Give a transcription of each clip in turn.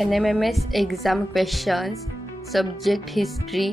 N M M S exam questions subject history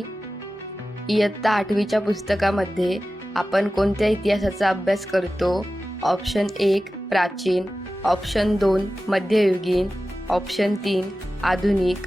इयत्ता आठवीच्या पुस्तकामध्ये आपण कोणत्या इतिहासाचा अभ्यास करतो? ऑप्शन एक प्राचीन. ऑप्शन दोन मध्ययुगीन. ऑप्शन तीन आधुनिक.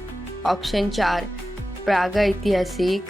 ऑप्शन चार प्रागैतिहासिक.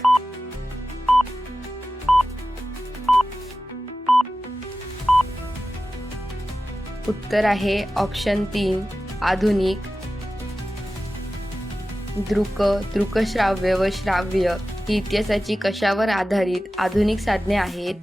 उत्तर आहे ऑप्शन तीन आधुनिक. दृक दृकश्राव्य व श्राव्य ही इतिहासाची कशावर आधारित आधुनिक साधने आहेत?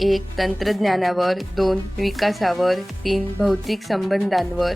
एक तंत्रज्ञानावर. दोन विकासावर. तीन भौतिक संबंधांवर.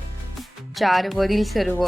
चार वरील सर्व.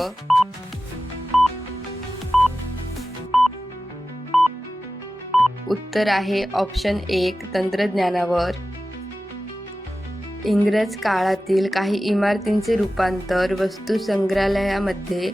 उत्तर आहे ऑप्शन एक तंत्रज्ञानावर. इंग्रज काळातील काही इमारतींचे रूपांतर वस्तू संग्रहालयामध्ये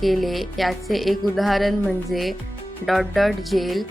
केले. याचे एक उदाहरण म्हणजे डॉट डॉट जेल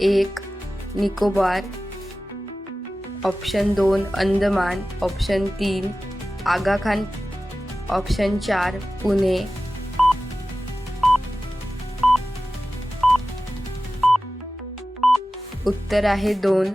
एक निकोबार ऑप्शन दोन अंदमान ऑप्शन तीन आगाखान ऑप्शन चार पुणे. उत्तर आहे दोन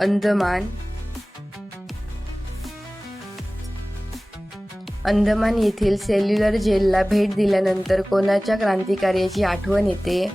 अंदमान अंदमान येथील सेल्युलर जेलला भेट दिल्यानंतर कोणाच्या क्रांतिकार्याची आठवण येते?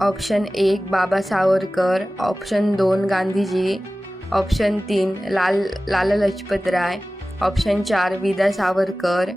ऑप्शन एक बाबा सावरकर. ऑप्शन दोन गांधीजी. ऑप्शन तीन लाल लाला लजपत राय. ऑप्शन चार विदा सावरकर.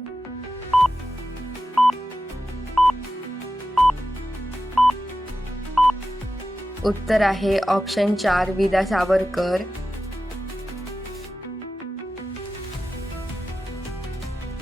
उत्तर आहे ऑप्शन चार विदा सावरकर.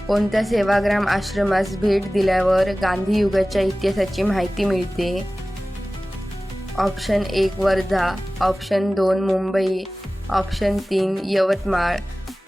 कोणत्या सेवाग्राम आश्रमास भेट दिल्यावर गांधी युगाच्या इतिहासाची माहिती मिळते? ऑप्शन एक वर्धा. ऑप्शन दोन मुंबई. ऑप्शन तीन यवतमाळ.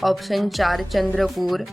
ऑप्शन चार चंद्रपूर.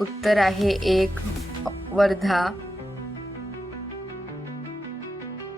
उत्तर आहे एक वर्धा.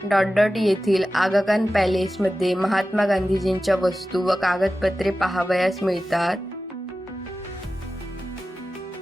डॉट डॉट येथील आगाखान पॅलेसमध्ये महात्मा गांधीजींच्या वस्तू व कागदपत्रे पाहावयास मिळतात.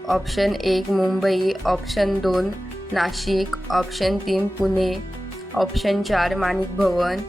ऑप्शन एक मुंबई ऑप्शन दोन नाशिक ऑप्शन तीन पुणे ऑप्शन चार माणिक भवन.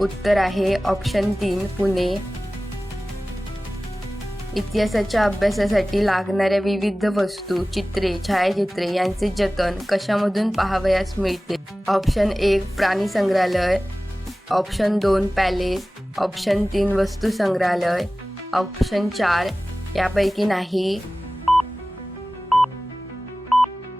उत्तर आहे ऑप्शन तीन पुणे. इतिहासाच्या अभ्यासासाठी लागणाऱ्या विविध वस्तू चित्रे छायाचित्रे यांचे जतन कशामधून पाहावयास मिळते? ऑप्शन एक प्राणी संग्रहालय. ऑप्शन दोन पॅलेस. ऑप्शन तीन वस्तू संग्रहालय. ऑप्शन चार यापैकी नाही.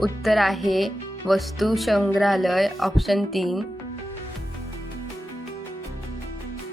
उत्तर आहे वस्तू संग्रहालय. ऑप्शन तीन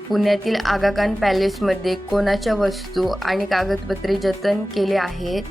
पुण्यातील आगाखान पॅलेसमध्ये कोणाच्या वस्तू आणि कागदपत्रे जतन केले आहेत?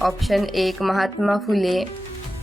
ऑप्शन एक महात्मा फुले.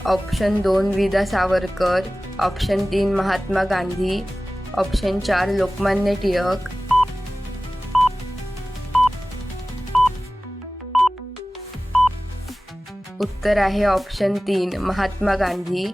ऑप्शन दोन विदा सावरकर. ऑप्शन तीन महात्मा गांधी. ऑप्शन चार लोकमान्य टिळक. उत्तर आहे ऑप्शन तीन महात्मा गांधी.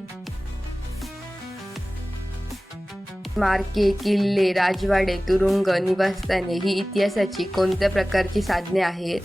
स्मारके किल्ले राजवाडे तुरुंग निवासस्थाने ही इतिहासाची कोणत्या प्रकारची साधने आहेत?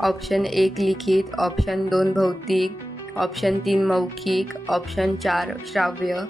ऑप्शन एक लिखित ऑप्शन दोन भौतिक ऑप्शन तीन मौखिक ऑप्शन चार श्राव्य.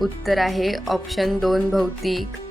उत्तर आहे ऑप्शन दोन भौतिक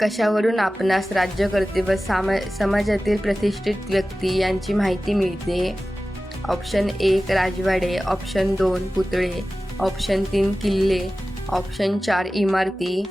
कशावरून आपणास राज्यकर्ते व सामा समाजातील प्रतिष्ठित व्यक्ती यांची माहिती मिळते? ऑप्शन एक राजवाडे. ऑप्शन दोन पुतळे. ऑप्शन तीन किल्ले. ऑप्शन चार इमारती.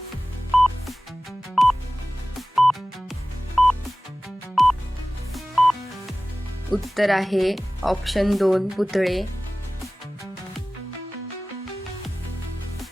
उत्तर आहे ऑप्शन दोन पुतळे.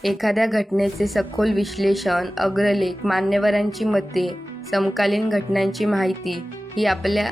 एखाद्या घटनेचे सखोल विश्लेषण अग्रलेख मान्यवरांची मते समकालीन घटनांची माहिती ही आपल्या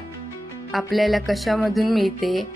आपल्याला कशामधून मिळते?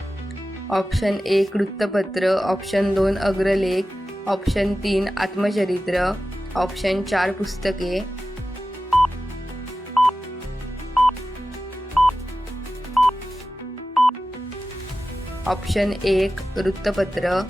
ऑप्शन एक वृत्तपत्र. ऑप्शन दोन अग्रलेख. ऑप्शन तीन आत्मचरित्र. ऑप्शन चार पुस्तके. ऑप्शन एक वृत्तपत्र.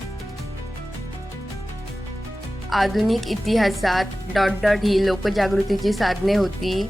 आधुनिक इतिहासात डॉट डॉट ही लोकजागृतीची साधने होती.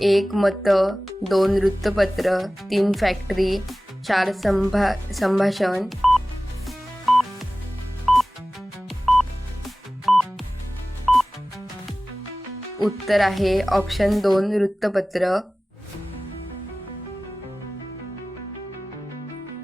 एक मतं दोन वृत्तपत्र तीन फॅक्टरी चार संभा संभाषण. उत्तर आहे ऑप्शन दोन वृत्तपत्र.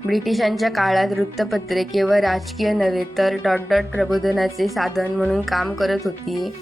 ब्रिटिशांच्या काळात वृत्तपत्रे केवळ राजकीय नव्हे तर डॉट डॉट प्रबोधनाचे साधन म्हणून काम करत होती.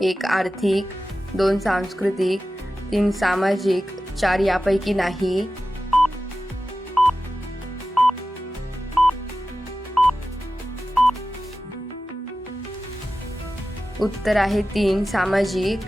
एक आर्थिक दोन सांस्कृतिक तीन सामाजिक चार यापैकी नाही. उत्तर आहे तीन सामाजिक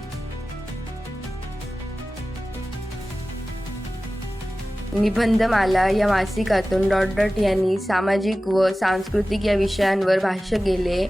निबंधमाला या मासिकातून डॉट डॉट यांनी सामाजिक व सांस्कृतिक या विषयांवर भाष्य केले.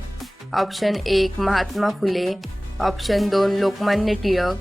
ऑप्शन एक महात्मा फुले. ऑप्शन दोन लोकमान्य टिळक.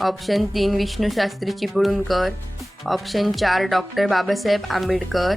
ऑप्शन तीन विष्णूशास्त्री चिपळूणकर. ऑप्शन चार डॉक्टर बाबासाहेब आंबेडकर.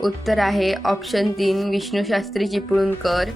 उत्तर आहे ऑप्शन तीन विष्णूशास्त्री चिपळूणकर.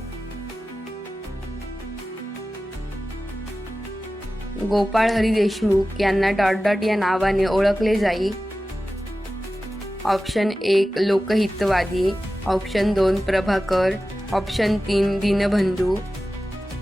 गोपाळ हरी देशमुख यांना डॉट डॉट या नावाने ओळखले जाई. ऑप्शन एक लोकहितवादी. ऑप्शन दोन प्रभाकर. ऑप्शन तीन दीनबंधू.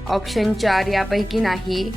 ऑप्शन चार यापैकी नाही.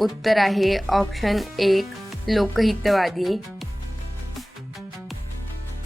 उत्तर आहे ऑप्शन एक लोकहितवादी.